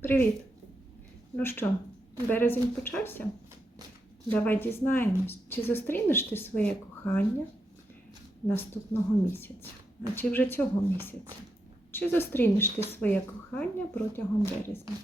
Привіт! Ну що, березень почався? Давай дізнаємось, чи зустрінеш ти своє кохання наступного місяця, а чи вже цього місяця? Чи зустрінеш ти своє кохання протягом березня?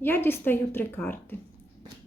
Я дістаю три карти.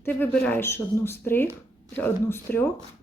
Ти вибираєш одну з трьох, одну з трьох,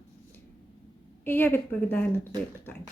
і я відповідаю на твої питання.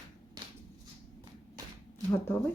Готовий?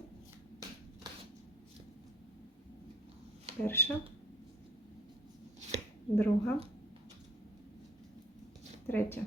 Перша, друга, третя.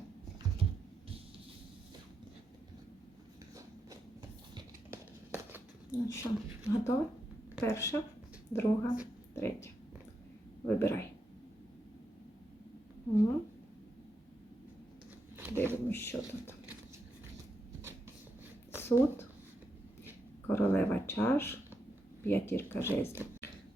Ну що, готові? Перша, друга, третя. Вибирай. Угу. Дивимось, що тут. Суд, королева чаш, п'ятірка жезлів.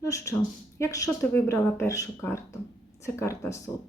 Ну що, якщо ти вибрала першу карту, це карта суд,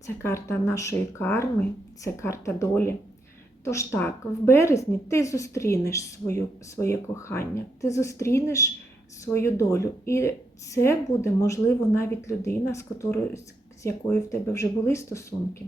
це карта нашої карми, це карта долі. Тож так, в березні ти зустрінеш свою, своє кохання, ти зустрінеш свою долю. І це буде, можливо, навіть людина, з, котрою, з якою в тебе вже були стосунки.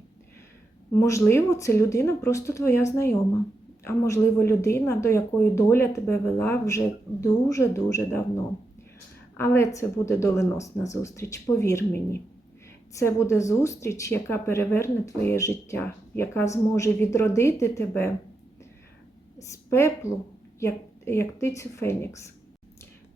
Можливо, це людина просто твоя знайома, а можливо, людина, до якої доля тебе вела вже дуже-дуже давно. Але це буде доленосна зустріч, повір мені. Це буде зустріч, яка переверне твоє життя, яка зможе відродити тебе з пеплу, як, як птицю Фенікс.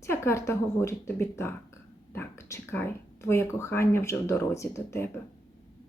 Ця карта говорить тобі так, так, чекай, твоє кохання вже в дорозі до тебе.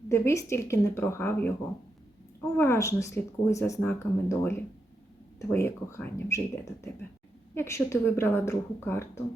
Дивись, тільки не прогав його. Уважно слідкуй за знаками долі. Твоє кохання вже йде до тебе. Якщо ти вибрала другу карту,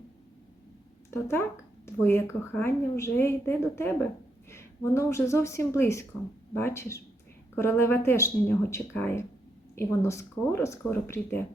то так, твоє кохання вже йде до тебе. Воно вже зовсім близько, бачиш? Королева теж на нього чекає. І воно скоро-скоро прийде.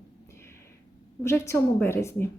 Вже в цьому березні.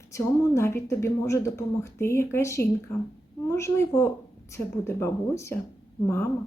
В цьому навіть тобі може допомогти якась жінка. Можливо, це буде бабуся, мама,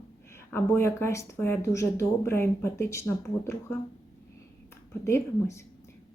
або якась твоя дуже добра, емпатична подруга. Подивимось,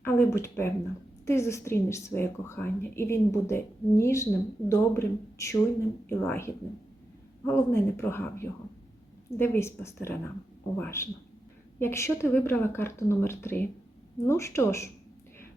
але будь певна, ти зустрінеш своє кохання, і він буде ніжним, добрим, чуйним і лагідним. Головне, не прогав його. Дивись по сторонам уважно. Якщо ти вибрала карту номер 3 ну що ж,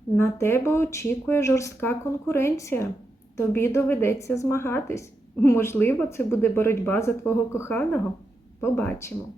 на тебе очікує жорстка конкуренція. Тобі доведеться змагатись. Можливо, це буде боротьба за твого коханого. Побачимо.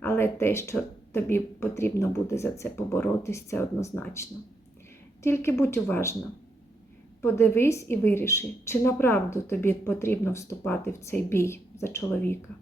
Але те, що тобі потрібно буде за це поборотись, це однозначно. Тільки будь уважна. Подивись і виріши, чи направду тобі потрібно вступати в цей бій за чоловіка.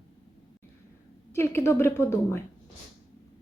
Тільки добре подумай,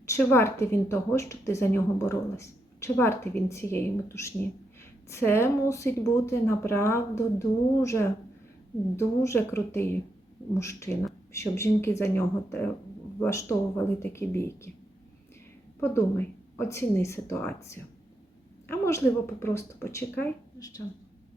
чи вартий він того, щоб ти за нього боролась, чи вартий він цієї метушні. Це мусить бути направду дуже, дуже крутий мужчина, щоб жінки за нього влаштовували такі бійки. Подумай, оціни ситуацію. А можливо, попросту почекай. Що?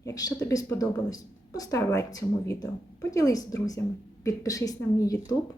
Якщо тобі сподобалось, постав лайк цьому відео, поділись з друзями, підпишись на мій YouTube.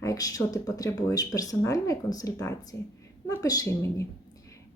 А якщо ти потребуєш персональної консультації, напиши мені.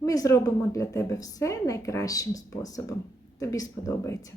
Ми зробимо для тебе все найкращим способом. Тобі сподобається.